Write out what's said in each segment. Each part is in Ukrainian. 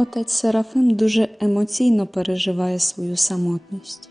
Отець Серафим дуже емоційно переживає свою самотність,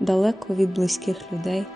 далеко від близьких людей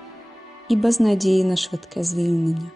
і без надії на швидке звільнення.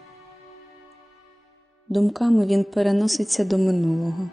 Думками він переноситься до минулого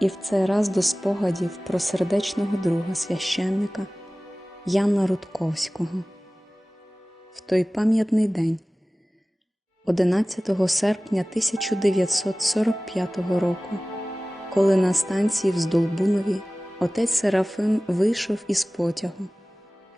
і в цей раз до спогадів про сердечного друга священника Яна Рудковського. В той пам'ятний день, 11 серпня 1945 року, коли на станції в Здолбунові отець Серафим вийшов із потягу,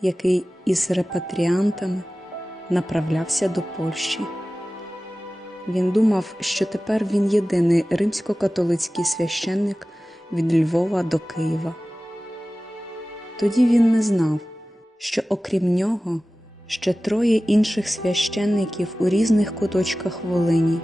який із репатріантами направлявся до Польщі. Він думав, що тепер він єдиний римсько-католицький священник від Львова до Києва. Тоді він не знав, що окрім нього ще троє інших священників у різних куточках Волині,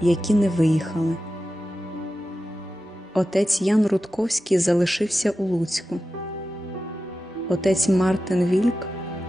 які не виїхали. Отець Ян Рудковський залишився у Луцьку. Отець Мартин Вільк,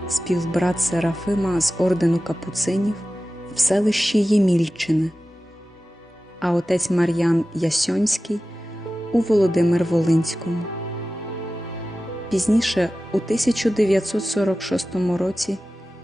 співбрат Серафима з ордену капуцинів в селищі Ємільчине, а отець Мар'ян Ясьонський у Володимир Волинському. Пізніше, у 1946 році,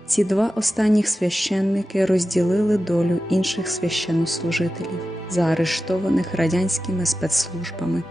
ці два останніх священники розділили долю інших священнослужителів, заарештованих радянськими спецслужбами.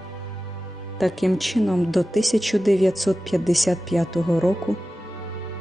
Таким чином, до 1955 року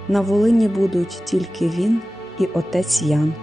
на Волині будуть тільки він і отець Ян.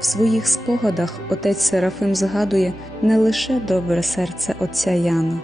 В своїх спогадах отець Серафим згадує не лише добре серце отця Яна,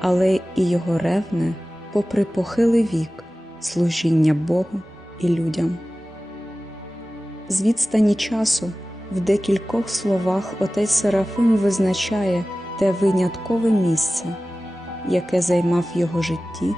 але і його ревне, попри похилий вік, служіння Богу і людям. З відстані часу в декількох словах отець Серафим визначає те виняткове місце, яке займав його житті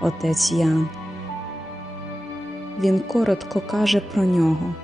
отець Ян. Він коротко каже про нього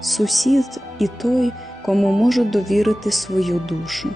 сусід і той, кому можу довірити свою душу.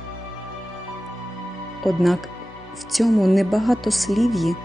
Однак в цьому небагатослів'ї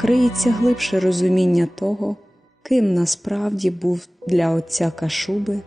криється глибше розуміння того, ким насправді був для отця Кашуби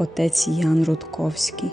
отець Ян Рудковський.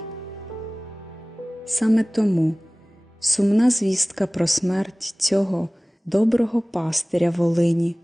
Саме тому сумна звістка про смерть цього доброго пастиря Волині,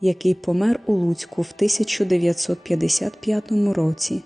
який помер у Луцьку в 1955 році,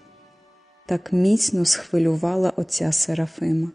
так міцно схвилювала отця Серафима.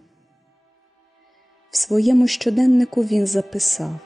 В своєму щоденнику він записав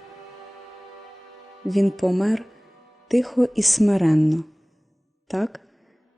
Він помер тихо і смиренно, так,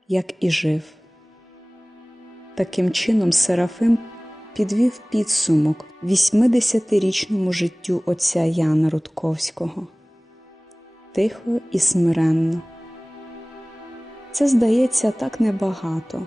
як і жив. Таким чином, Серафим підвів підсумок 80-річному життю отця Яна Рудковського. Тихо і смиренно. Це здається так небагато,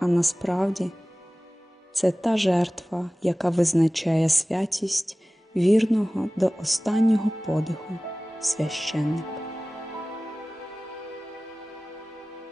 а насправді це та жертва, яка визначає святість вірного до останнього подиху священника.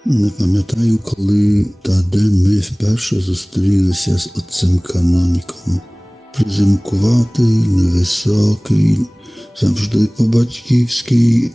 Не пам'ятаю, коли та де ми вперше зустрілися з отцем каноніком. Приземкуватий, невисокий, завжди по-батьківськи,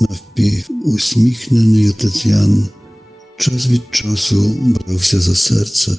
навпівусміхнений отець Ян час від часу брався за серце.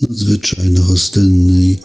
Надзвичайно гостинний,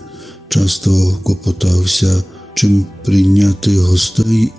часто клопотався, чим прийняти гостей,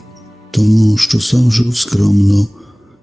тому що сам жив скромно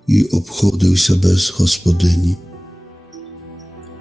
і обходився без господині.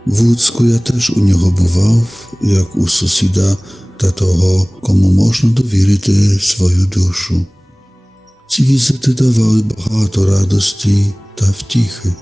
В Луцьку я теж у нього бував, як у сусіда та того, кому можна довірити свою душу. Ці візити давали багато радості та втіхи.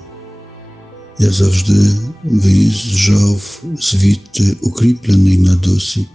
Я завжди виїжджав звідти укріплений на дусі,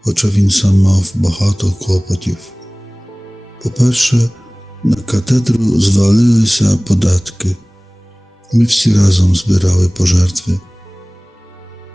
хоча він сам мав багато клопотів. По-перше, на катедру звалилися податки. Ми всі разом збирали пожертви.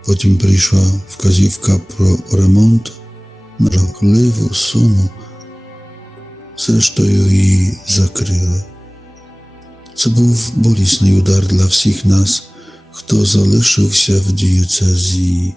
Потім прийшла вказівка про ремонт на жахливу суму. Зрештою її закрили. Це був болісний удар для всіх нас, хто залишився в дієцезії.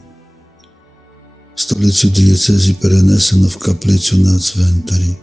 Столицю дієцезії перенесено в каплицю на цвинтарі.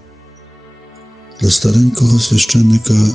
Для старенького священника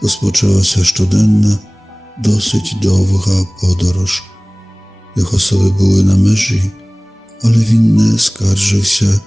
розпочалася щоденна, досить довга подорож. Його сили були на межі, але він не скаржився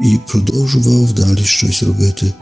і продовжував далі щось робити,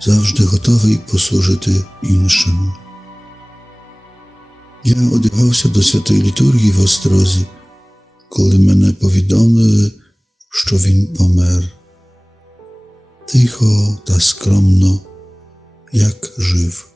завжди готовий послужити іншому. Я одягався до святої літургії в Острозі, коли мене повідомили, що він помер. Тихо та скромно, як жив.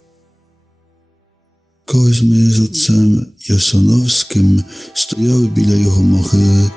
Колись ми з отцем Ясоновським стояли біля його могили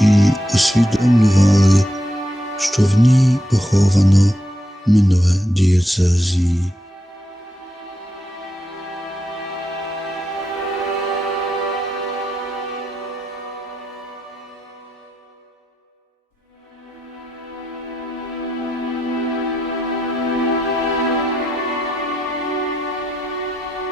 і усвідомлювали, що в ній поховано минуле дієцезії.